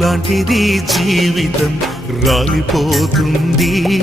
లాంటిది జీవితం రాలిపోతుంది.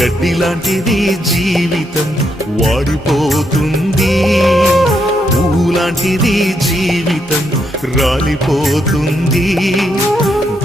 గడ్డి లాంటిది జీవితం వాడిపోతుంది. లాంటిది జీవితం రాలిపోతుంది.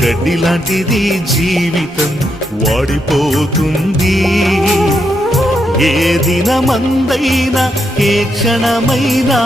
గడ్డి లాంటిది జీవితం వాడిపోతుంది. ఏ దినమందైనా ఏ క్షణమైనా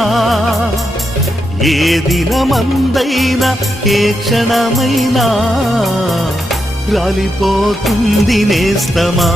ఏ దినమందైనా ఏ క్షణమైనా రాలిపోతుంది నేస్తమా?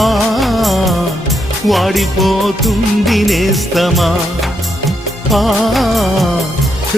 ఆ, వాడిపోతుంది నేస్తమా? ఆ,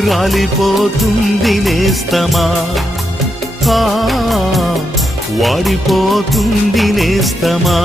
రాలిపోతుంది నేస్తమా? పా వాడిపోతుంది నేస్తమా?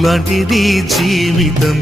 పూలాంటిది జీవితం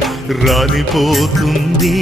రాలిపోతుంది.